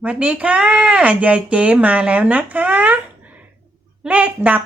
สวัสดีค่ะยายเจมาแล้วนะคะ เลขดับ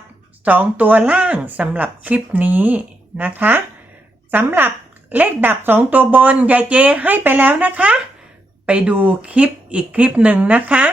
สองตัวล่างสำหรับคลิปนี้นะคะสำหรับเลขดับสองตัวบนยายเจให้ไปแล้วนะคะ ไปดูคลิปอีกคลิปหนึ่งนะคะ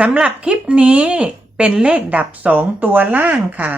สำหรับคลิปนี้เป็นเลขดับสองตัวล่างค่ะ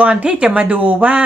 ก่อนที่จะมาดูว่า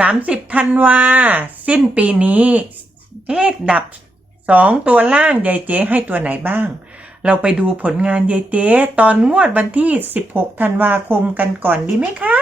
30ธันวาสิ้นปีนี้ เลขดับ สองตัวล่างยายเจ๊ให้ตัวไหนบ้าง เราไปดูผลงานยายเจ๊ตอนงวดวันที่ 16 ธันวาคมกันก่อนดีไหมคะ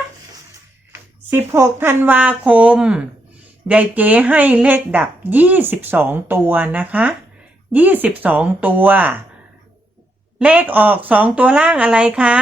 16 ธันวาคมยายเจ๊ให้เลขดับ 22 ตัวนะคะ 22 ตัว เลขออก 2 ตัวล่างอะไรคะ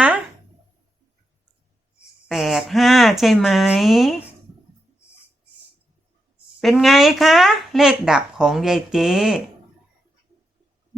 8 5 ใช่ไหมเป็นไงคะ เลขดับของยายเจ๊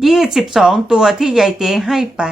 ยี่สิบสองตัวที่ยายเจ๊ให้ไป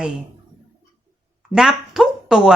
ดับทุกตัว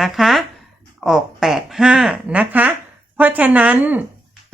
นะคะ ออกแปดห้านะคะ เพราะฉะนั้น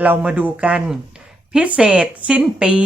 เรามาดูกัน พิเศษสิ้นปี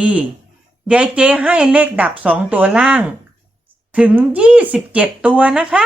ยายเจ๊ให้เลขดับสองตัวล่าง ถึงยี่สิบเจ็ดตัวนะคะ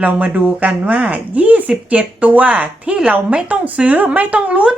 เรามาดูกันว่ายี่สิบเจ็ดตัวที่เราไม่ต้องซื้อไม่ต้องลุ้น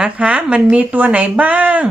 นะคะ มันมีตัวไหนบ้าง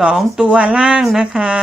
สองตัวล่างนะคะ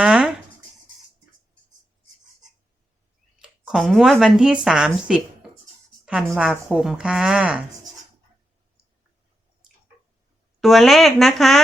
ของงวดวันที่สามสิบธันวาคมค่ะ ตัวเลขนะคะ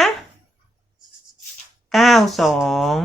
เก้าสอง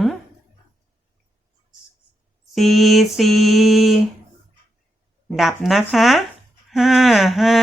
สี่สี่ดับนะคะห้าห้า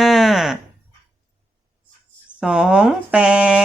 สองแปด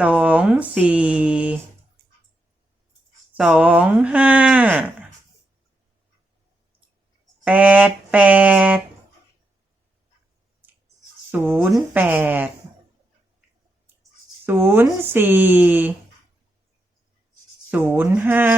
สองสี่สองห้าแปดแปดศูนย์แปดศูนย์สี่ศูนย์ห้า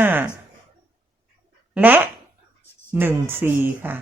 และหนึ่งสี่ค่ะ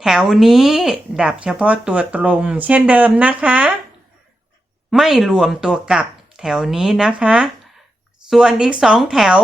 แถวนี้ดับเฉพาะตัวตรงเช่นเดิมนะคะ ไม่รวมตัวกับแถวนี้นะคะ ส่วนอีกสองแถว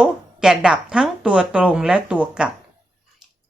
จะดับทั้งตัวตรงและตัวกลับ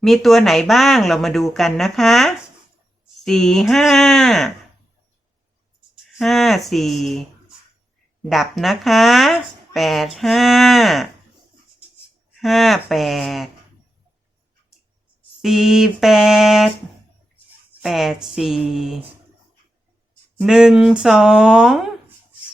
มีตัวไหนบ้างเรามาดูกันนะคะสี่ห้าห้าสี่ดับนะคะแปดห้าห้าแปดสี่แปดแปดสี่ หนึ่งสอง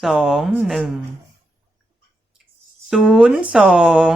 สองหนึ่งศูนย์สอง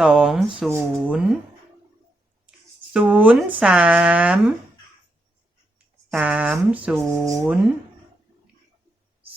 สองศูนย์ศูนย์สามสามศูนย์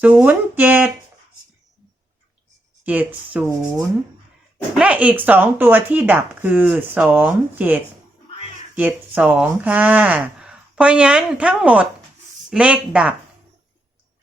ศูนย์เจ็ดเจ็ดศูนย์และอีกสองตัวที่ดับคือสองเจ็ดเจ็ดสองค่ะ เพราะงั้นทั้งหมด เลขดับ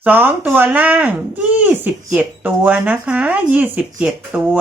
สองตัวล่างยี่สิบเจ็ดตัวนะคะยี่สิบเจ็ดตัว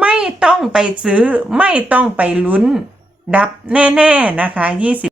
ไม่ต้องไปซื้อไม่ต้องไปลุ้น ดับแน่ ๆ นะคะยี่สิบ